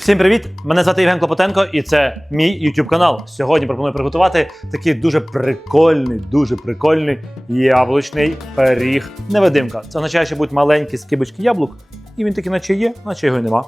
Всім привіт! Мене звати Євген Клопотенко, і це мій YouTube канал. Сьогодні пропоную приготувати такий дуже прикольний, дуже прикольний яблучний пиріг невидимка. Це означає, що будуть маленькі скибочки яблук, і він такий, наче є, наче його й нема.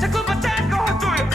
Це Клопотенко готує!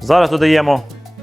Зараз додаємо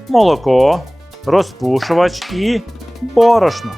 молоко, розпушувач і борошно.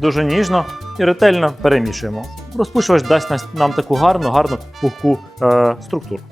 Дуже ніжно і ретельно перемішуємо. Розпушувач дасть нам таку гарну, гарну пухку е, структуру.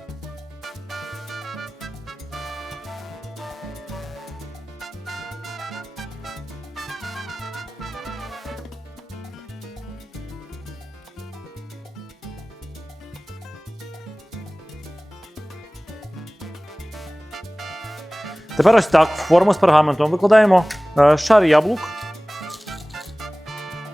Тепер ось так, в форму з пергаментом викладаємо е, шар яблук.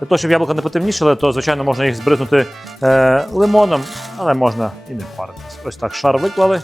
Для того, щоб яблука не потемнішали, то, звичайно, можна їх збризнути е, лимоном, але можна і не паритись. Ось так шар виклали,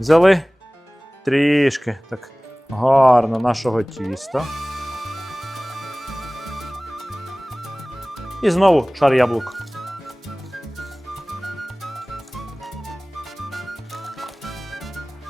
взяли трішки так гарно нашого тіста. І знову шар яблук.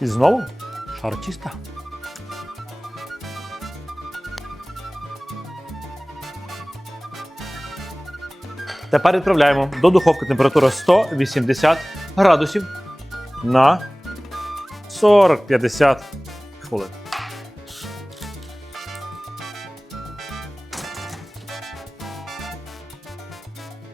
І знову шар тіста. Тепер відправляємо до духовки температура 180 градусів на 40-50 хвилин.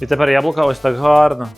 І тепер яблука ось так гарно.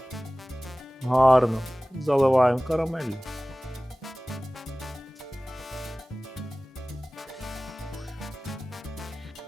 Гарно. Заливаємо карамеллю.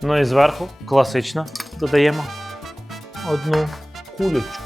Ну і зверху класично додаємо одну кулючку.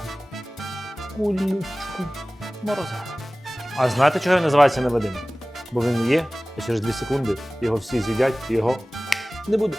Кулючку мороза. А знаєте, чого він називається невидимим? Бо він є, а через 2 секунди його всі з'їдять, і його не буде.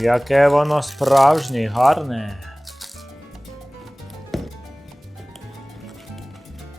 Яке воно справжнє і гарне.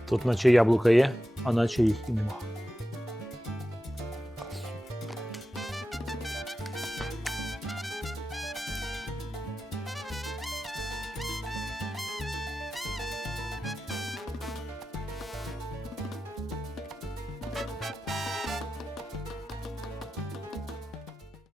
Тут наче яблука є, а наче їх і нема.